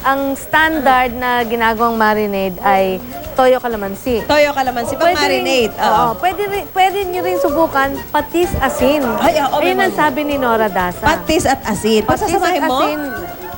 ang standard na ginagawang marinade ay toyo calamansi. Toyo kalamansi, pang marinate. Rin, oo, pwede, rin, pwede nyo rin subukan patis asin. Ay, oo, Ayun ang sabi ni Nora Dasa. Patis at asin. Patis at Pasasamahin mo? asin,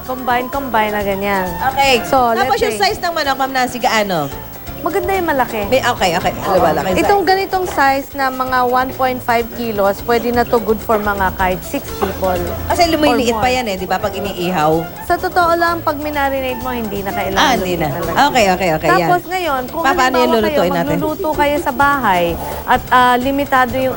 combine-combine na ganyan. Okay. So, Tapos let's yung say- size ng manok, Ma'am Nancy, gaano? Maganda yung malaki. May, okay, okay. Ano ba, laki Itong ganitong size na mga 1.5 kilos, pwede na to good for mga kahit 6 people. Kasi lumiliit pa yan eh, di ba? Pag iniihaw. Sa totoo lang, pag minarinate mo, hindi na kailangan. Ah, hindi na. talaga. Okay, okay, okay. Tapos yan. ngayon, kung Pa- paano halimbawa yung lulutuin kayo, natin? magluluto kayo sa bahay at ah, limitado yung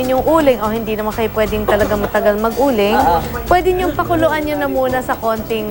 inyong uling o hindi naman kayo pwedeng talaga matagal mag-uling, Oo. pwede niyong pakuluan nyo na muna sa konting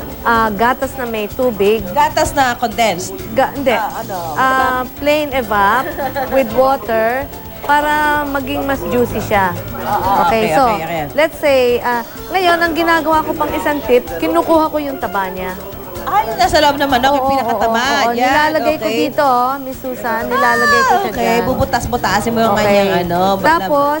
ah, gatas na may tubig. Gatas na condensed. Ga, hindi. Ah, ano? Ah, plain evap with water para maging mas juicy siya. Ah, okay, okay, so, okay, okay. let's say, ah, ngayon, ang ginagawa ko pang isang tip, kinukuha ko yung taba niya. Ay, nasa loob ng manok, yung Oo, pinakatama. oo, oo. Yan, Nilalagay ko okay. dito, oh, Miss Susan, nilalagay ko siya Okay, dyan. bubutas-butasin mo yung kanyang ano. Tapos,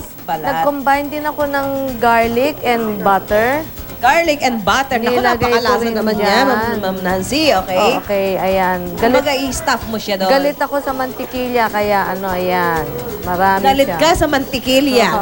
balat. nag-combine din ako ng garlic and butter. Garlic and butter. Naku, Nilagay ko napakalasa rin naman dyan. niya, Ma'am Ma'am Nancy, okay? Oh, okay, ayan. Galit, Kumbaga, i-stuff mo siya doon. galit ako sa mantikilya, kaya ano, ayan. Marami Galit siya. ka sa mantikilya.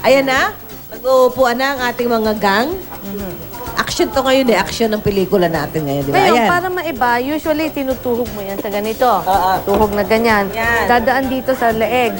Ayan na, nag-uupuan na ang ating mga gang. Mhm. Action to ngayon eh, action ng pelikula natin ngayon, di ba? Ngayon, Ayan. para maiba, usually tinutuhog mo yan sa ganito. Oo. Tuhog na ganyan. Yan. Dadaan dito sa leeg.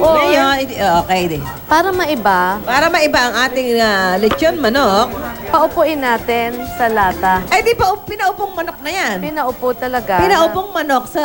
Or, Ngayon, hindi- okay di. para maiba, Para maiba ang ating ah, lechon manok, paupuin natin sa lata. ay di pa pinaupong manok na yan. Pinaupo talaga. Pinaupong manok sa,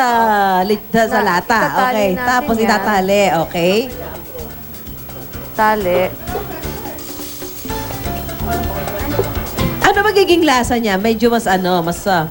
lit- sa, sa Na- lata. Okay. natin Tapos yan. itatali. Okay. Tali. Ano magiging lasa niya? Medyo mas ano, mas ah,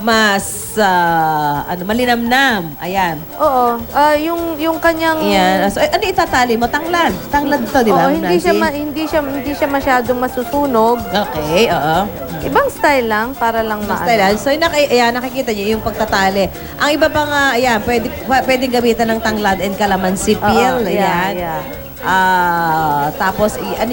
mas ah, ano, malinamnam. Ayan. Oo. Ah, yung, yung kanyang... Ayan. So, ano itatali mo? Tanglad. Tanglad to, di ba? Oo, hindi siya, Nancy? ma- hindi siya hindi siya masyadong masusunog. Okay, oo. Ibang style lang para lang maano. Thailand. So, yung naki, ayan, nakikita niyo yung pagtatali. Ang iba pang, ah, ayan, pwede, pwedeng gamitan ng tanglad and calamansi peel. Oo, yeah, ayan. yeah. Ah, tapos, i- ano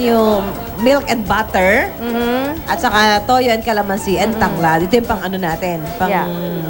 yung milk and butter. Mhm. At saka toyo and calamansi and tanglad. Ito yung pang ano natin. Pang Yeah.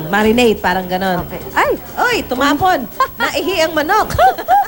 marinate, parang ganon. Okay. Ay! Oy, tumapon. Naihi ang manok.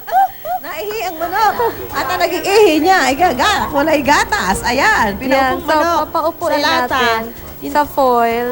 Naihi ang manok. At ang naging ihi niya ay gaga. Kulay gatas. Ayan, Yan. pinaupong So, manok. papaupuin sa lata. natin sa foil.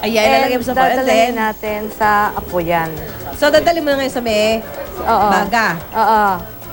Ayan, ilalagay mo sa foil. And dadalhin then, natin sa apoyan. so dadali mo na ngayon sa may Oo. baga. Oo.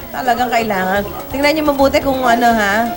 Talagang kailangan. Tingnan niyo mabuti kung ano ha.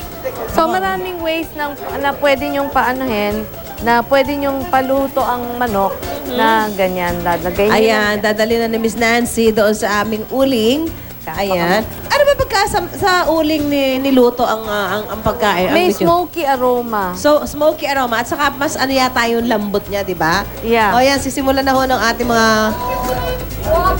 So, maraming ways ng, na pwede nyong paanuhin, na pwede nyong paluto ang manok na ganyan. Lalagay nyo Ayan, dadali na ni Miss Nancy doon sa aming uling. Ayan. Ano ba pagka sa, sa uling ni, niluto ang, ah, ang, ang pagkain? ang May medyo- smoky aroma. So, smoky aroma. At saka mas ano yata yung lambot niya, di ba? Yeah. O yan, sisimulan na ho ng ating mga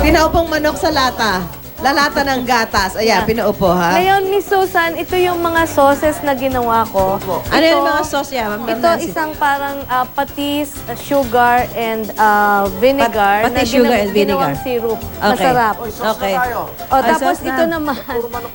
pinaupong manok sa lata. Lalata ng gatas. Ayan, Yeah. pinaupo ha. Ngayon, Miss Susan, ito yung mga sauces na ginawa ko. Ano Ito- yung mga sauce yan? Ma'am Ito Nancy? isang parang ah, patis, ah, sugar, and ah, vinegar Pat- patis, na sugar, and ginawang vinegar. syrup. Okay. Masarap. Okay. O, Ay, tapos sauce na. ito naman,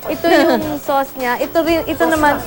ito yung sauce niya. Ito rin, ito naman,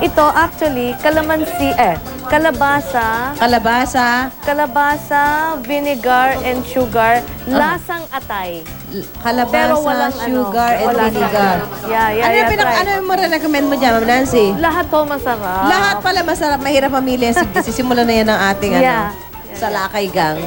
ito actually, kalamansi, eh, kalabasa, Kalabasa, kalabasa, vinegar, and sugar, lasang atay. l- kalabasa, walang sugar, ano, and walang vinegar. Yeah, yeah, ano yung yeah, pinaka, try. ano yung recommend mo dyan, Ma'am Nancy? Lahat to masarap. Lahat pala masarap, mahirap pamilya. Sige, sisimulan na yan ang ating Yeah. ano, sa Lakay Gang.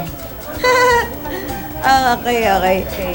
Ah, okay, okay. Okay.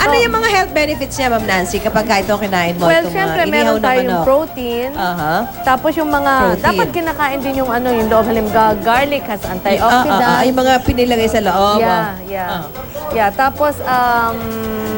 Ano yung mga health benefits niya, Ma'am Nancy, kapag ka ito kinain mo? Well, itong syempre, mga inihaw meron na tayong manok? protein. Aha. Tapos yung mga, Protein. dapat kinakain din yung ano, yung loob. Halimbawa, garlic has Ah, ah, antioxidant. ah, yung mga pinilagay sa loob. yeah, ah. yeah. Ah. Yeah, tapos, um,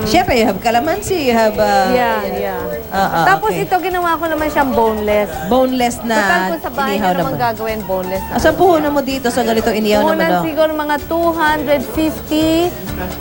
Siyempre, you have calamansi, you have... ah, yeah, yeah. Ah, ah, tapos okay. ito, ginawa ko naman siyang boneless. Boneless Total na kung sa bahay inihaw na na naman manok. gagawin boneless. Ah, saan puhunan mo dito sa ganitong inihaw na Unan manok? siguro mga 250.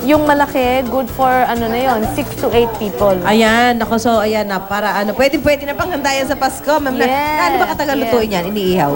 Yung malaki, good for ano na yon 6 to 8 people. Ayan, ako so, ayan na, para ano, pwede, pwede na panghandayan sa Pasko, ma'am. Yes, Gaano ba katagal yes. lutuin yan? Iniihaw?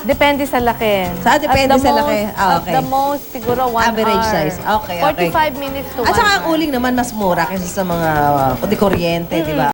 Depende sa laki. Sa- depende At the sa most- laki. Ah, okay. At the most, siguro one Average hour. size. Okay, okay. 45 minutes to At one saka ang uling naman mas mura kaysa sa mga uh, kuryente, di ba?